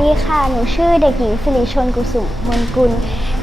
หนูชื่อเด็กหญิงสิริชนกุสุมมนกุล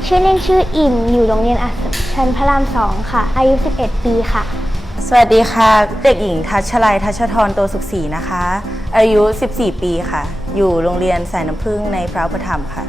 ชื่อเล่นชื่ออิ่ม อยู่โรงเรียนอัศชันพระรามสองค่ะ อายุ 11 ปีค่ะ สวัสดีค่ะ เด็กหญิงทัชไลทัชทรโตสุขศรีนะคะ อายุ 14 ปีค่ะ อยู่โรงเรียนสายน้ำพึ่งในพระอุปถัมภ์ค่ะ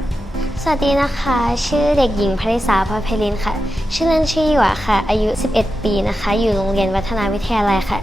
สวัสดีนะคะ ชื่อเด็กหญิงพริษาพรเพลินค่ะ ชื่อเล่นชื่อหยวกค่ะ อายุ 11 ปีนะคะ อยู่โรงเรียนวัฒนาวิทยาลัยค่ะ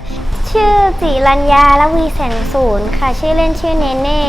ชื่อจิรัญญาละวีแสงศูนย์ค่ะ ชื่อเล่นชื่อเนเน่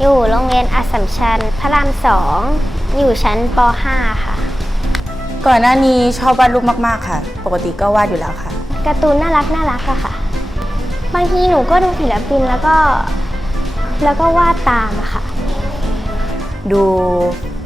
อยู่โรงเรียนอัสสัมชัญพระรามสอง อยู่ชั้นป .5 ค่ะ ก่อนหน้านี้ชอบวาดรูปมากๆค่ะ ปกติก็วาดอยู่แล้วค่ะ การ์ตูนน่ารักน่ารักอะค่ะ บางทีหนูก็ดูศิลปินแล้วก็ แล้วก็วาดตามอะค่ะ ดู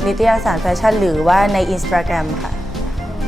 นิตยสารแฟชั่นหรือว่าใน Instagram ค่ะ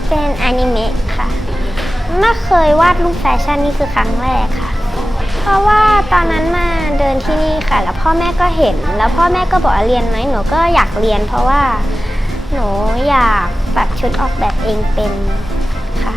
เป็นอนิเมะค่ะ ไม่เคยวาดรูปแฟชั่นนี่คือครั้งแรกค่ะ เพราะว่าตอนนั้นมาเดินที่นี่ค่ะ แล้วพ่อแม่ก็เห็น แล้วพ่อแม่ก็บอกว่าเรียนไหมหนูก็อยากเรียน เพราะว่าหนูอยากตัดชุดออกแบบเองเป็นค่ะ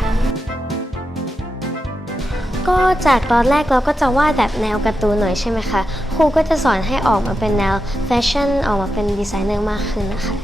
ก็จากตอนแรกเราก็จะวาดแบบแนวการ์ตูนหน่อยใช่ไหมคะครูก็จะสอนให้ออกมาเป็นแนวแฟชั่นออกมาเป็นดีไซเนอร์มากขึ้นนะคะ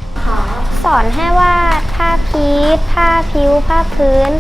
สอนให้วาดผ้าพีทผ้าพิ้วผ้าพื้น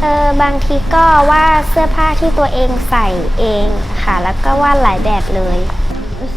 เออบางทีก็วาดเสื้อผ้าที่ตัวเองใส่เองค่ะ แล้วก็วาดหลายแบบเลย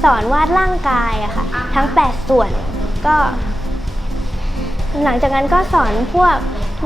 สอนวาดร่างกายอะค่ะ ทั้ง 8 ส่วนก็ หลังจากนั้นก็สอนพวก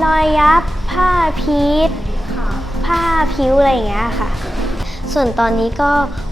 รอยยับ ผ้าพีทผ้าพิ้วอะไรอย่างเงี้ยค่ะ ส่วนตอนนี้ก็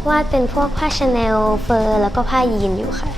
วาดเป็นพวกผ้าชาแนลเฟอร์แล้วก็ผ้ายีนอยู่ค่ะ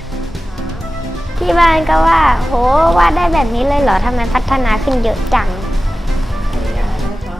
ที่บ้านก็ว่า โหวาดได้แบบนี้เลยเหรอทำไมพัฒนาขึ้นเยอะจัง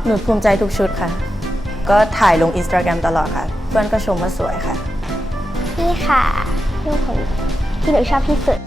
หนูภูมิใจทุกชุดค่ะ ก็ถ่ายลง Instagram ตลอดค่ะ เพื่อนก็ชมว่าสวยค่ะนี่ค่ะรูปของที่หนูชอบที่สุด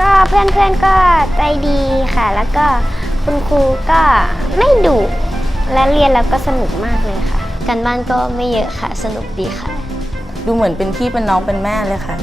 ก็เพื่อนๆก็ใจดีค่ะ แล้วก็คุณครูก็ไม่ดุและเรียนแล้วก็สนุกมากเลยค่ะ การบ้านก็ไม่เยอะค่ะสนุกดีค่ะ ดูเหมือนเป็นพี่เป็นน้องเป็นแม่เลยค่ะ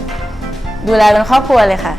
ดูแลเป็นครอบครัวเลยค่ะ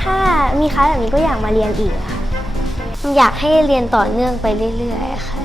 ถ้ามีคลาสแบบนี้ก็อยากมาเรียนอีกอะค่ะ อยากให้เรียนต่อเนื่องไปเรื่อยๆค่ะ